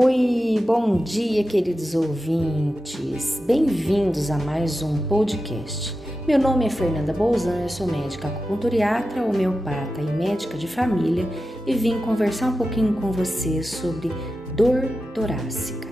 Oi, bom dia, queridos ouvintes. Bem-vindos a mais um podcast. Meu nome é Fernanda Bolzan, eu sou médica acupunturiatra, homeopata e médica de família e vim conversar um pouquinho com você sobre dor torácica.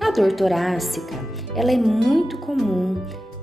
A dor torácica, ela é muito comum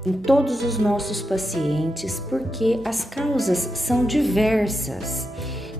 em todos os nossos pacientes porque as causas são diversas.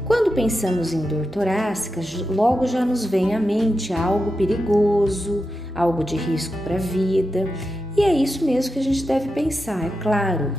Quando pensamos em dor torácica, logo já nos vem à mente algo perigoso, algo de risco para a vida, e é isso mesmo que a gente deve pensar, é claro.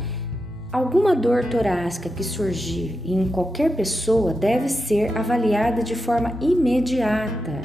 Alguma dor torácica que surgir em qualquer pessoa deve ser avaliada de forma imediata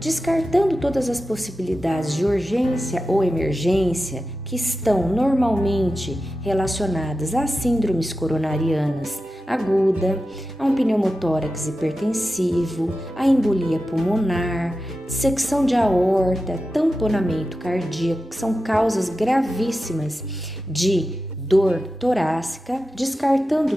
descartando todas as possibilidades de urgência ou emergência que estão normalmente relacionadas a síndromes coronarianas aguda, a um pneumotórax hipertensivo, a embolia pulmonar, dissecção de aorta, tamponamento cardíaco, que são causas gravíssimas de dor torácica, descartando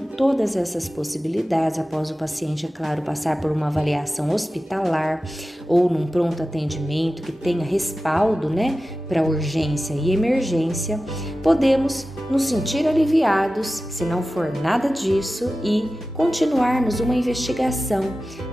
todas essas possibilidades após o paciente, é claro, passar por uma avaliação hospitalar ou num pronto atendimento que tenha respaldo, né, para urgência e emergência, podemos nos sentir aliviados, se não for nada disso, e continuarmos uma investigação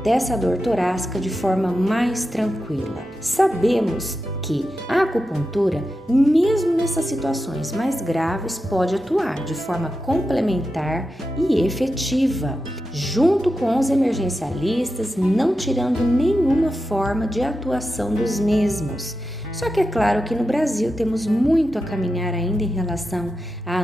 dessa dor torácica de forma mais tranquila. Sabemos que a acupuntura, mesmo nessas situações mais graves, pode atuar de forma complementar e efetiva, junto com os emergencialistas, não tirando nenhuma forma de atuação dos mesmos. Só que é claro que no Brasil temos muito a caminhar ainda em relação à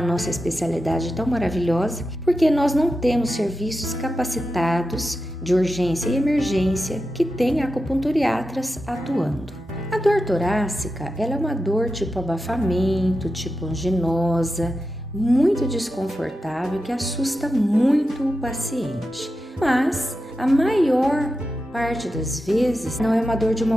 nossa especialidade tão maravilhosa, porque nós não temos serviços capacitados de urgência e emergência que tenham acupunturiatras atuando. A dor torácica ela é uma dor tipo abafamento, tipo anginosa, muito desconfortável que assusta muito o paciente. Mas a maior parte das vezes não é uma dor de uma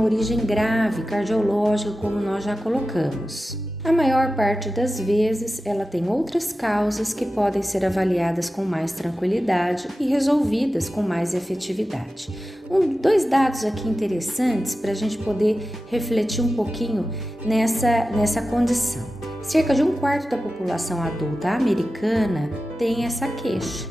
origem grave, cardiológica, como nós já colocamos. A maior parte das vezes ela tem outras causas que podem ser avaliadas com mais tranquilidade e resolvidas com mais efetividade. Um, dois dados aqui interessantes para a gente poder refletir um pouquinho nessa, nessa condição. Cerca de um quarto da população adulta americana tem essa queixa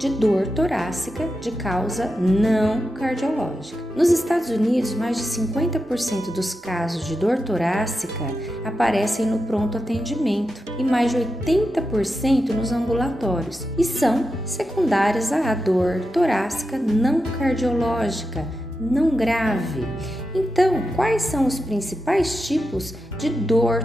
de dor torácica de causa não cardiológica. Nos Estados Unidos, mais de 50% dos casos de dor torácica aparecem no pronto atendimento e mais de 80% nos ambulatórios e são secundárias à dor torácica não cardiológica, não grave. Então, quais são os principais tipos de dor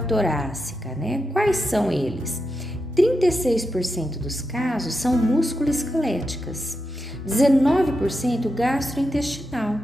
torácica, né? Quais são eles? 36% dos casos são músculo-esqueléticas, 19% gastrointestinal.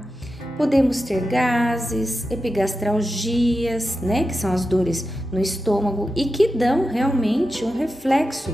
Podemos ter gases, epigastralgias, né, que são as dores no estômago e que dão realmente um reflexo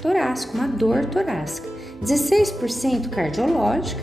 torácico, uma dor torácica. 16% cardiológica,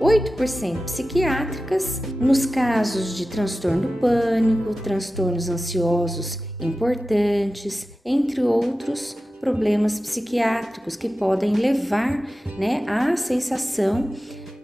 8% psiquiátricas, nos casos de transtorno pânico, transtornos ansiosos importantes, entre outros, problemas psiquiátricos que podem levar né, à sensação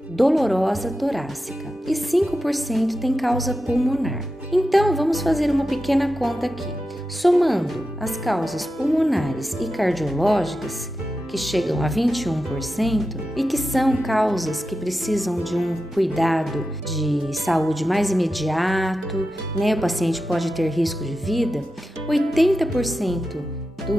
dolorosa torácica e 5% tem causa pulmonar. Então vamos fazer uma pequena conta aqui. Somando as causas pulmonares e cardiológicas, que chegam a 21% e que são causas que precisam de um cuidado de saúde mais imediato, né? O paciente pode ter risco de vida. 80% do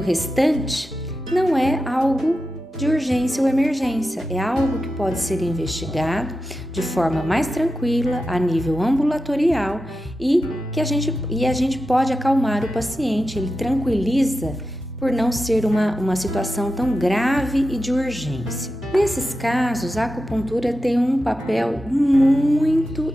restante não é algo de urgência ou emergência, é algo que pode ser investigado de forma mais tranquila, a nível ambulatorial e que a gente, e a gente pode acalmar o paciente, ele tranquiliza por não ser uma, uma situação tão grave e de urgência. Nesses casos, a acupuntura tem um papel muito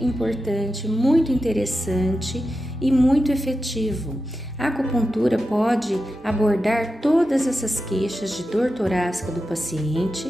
importante, muito interessante e muito efetivo. A acupuntura pode abordar todas essas queixas de dor torácica do paciente,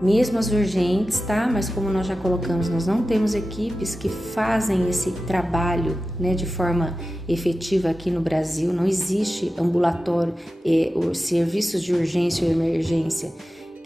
mesmo as urgentes, tá? Mas como nós já colocamos, nós não temos equipes que fazem esse trabalho, né, de forma efetiva aqui no Brasil. Não existe ambulatório, eh, serviços de urgência ou emergência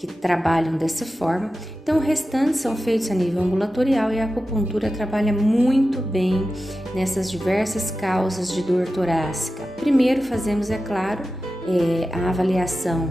que trabalham dessa forma. Então, o restante são feitos a nível ambulatorial e a acupuntura trabalha muito bem nessas diversas causas de dor torácica. Primeiro, fazemos, é claro, é, a avaliação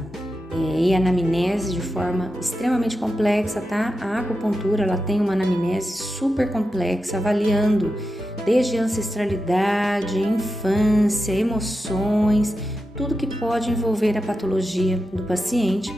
é, e anamnese de forma extremamente complexa, tá? A acupuntura ela tem uma anamnese super complexa, avaliando desde ancestralidade, infância, emoções, tudo que pode envolver a patologia do paciente.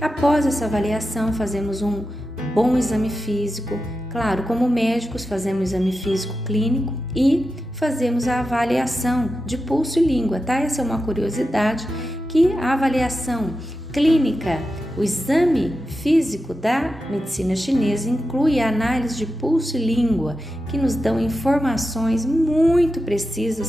Após essa avaliação, fazemos um bom exame físico. Claro, como médicos, fazemos exame físico clínico e fazemos a avaliação de pulso e língua, tá? Essa é uma curiosidade que a avaliação clínica o exame físico da medicina chinesa inclui a análise de pulso e língua, que nos dão informações muito precisas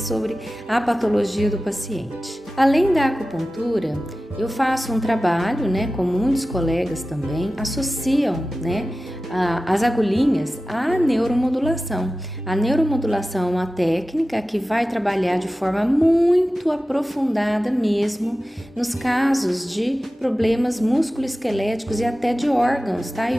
sobre a patologia do paciente. Além da acupuntura, eu faço um trabalho, né, com muitos colegas também, associam, né, as agulhinhas à neuromodulação. A neuromodulação é uma técnica que vai trabalhar de forma muito aprofundada mesmo nos casos de problemas musculoesqueléticos e até de órgãos, tá? E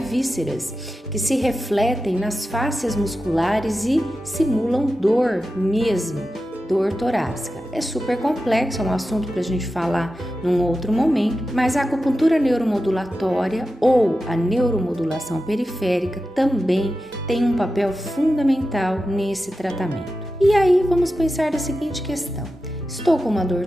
vísceras, que se refletem nas fáscias musculares e simulam dor mesmo dor torácica. É super complexo, é um assunto para a gente falar num outro momento, mas a acupuntura neuromodulatória ou a neuromodulação periférica também tem um papel fundamental nesse tratamento. E aí vamos pensar da seguinte questão: estou com uma dor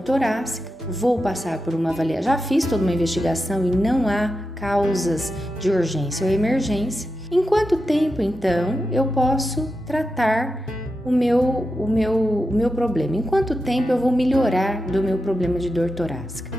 torácica, vou passar por uma avaliação, já fiz toda uma investigação e não há causas de urgência ou emergência. Em quanto tempo então eu posso tratar o meu, o meu, o meu problema, em quanto tempo eu vou melhorar do meu problema de dor torácica.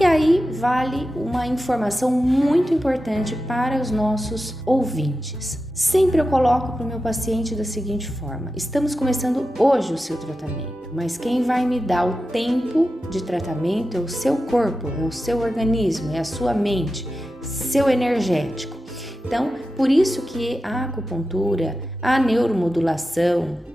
E aí vale uma informação muito importante para os nossos ouvintes. Sempre eu coloco para o meu paciente da seguinte forma: estamos começando hoje o seu tratamento, mas quem vai me dar o tempo de tratamento é o seu corpo, é o seu organismo, é a sua mente, seu energético. Então, por isso que a acupuntura, a neuromodulação,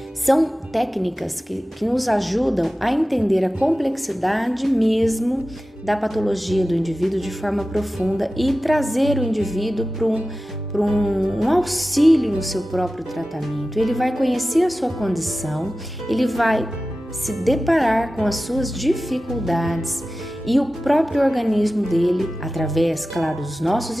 são técnicas que, que nos ajudam a entender a complexidade mesmo da patologia do indivíduo de forma profunda e trazer o indivíduo para um, um, um auxílio no seu próprio tratamento. Ele vai conhecer a sua condição, ele vai se deparar com as suas dificuldades e o próprio organismo dele, através, claro, dos nossos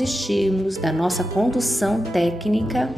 estímulos, da nossa condução técnica,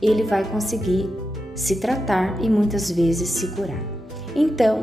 ele vai conseguir se tratar e muitas vezes se curar. Então,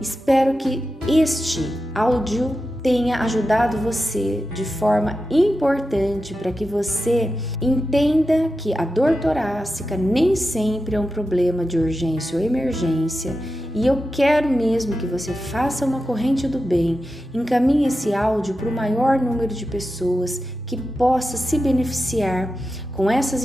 espero que este áudio tenha ajudado você de forma importante para que você entenda que a dor torácica nem sempre é um problema de urgência ou emergência. E eu quero mesmo que você faça uma corrente do bem, encaminhe esse áudio para o maior número de pessoas que possa se beneficiar com essas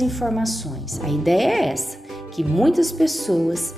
informações. A ideia é essa que muitas pessoas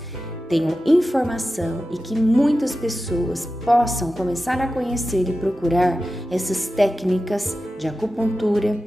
tenham informação e que muitas pessoas possam começar a conhecer e procurar essas técnicas de acupuntura,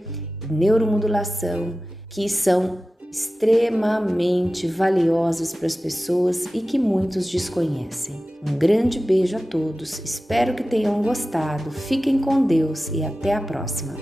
neuromodulação, que são extremamente valiosas para as pessoas e que muitos desconhecem. Um grande beijo a todos, espero que tenham gostado, fiquem com Deus e até a próxima.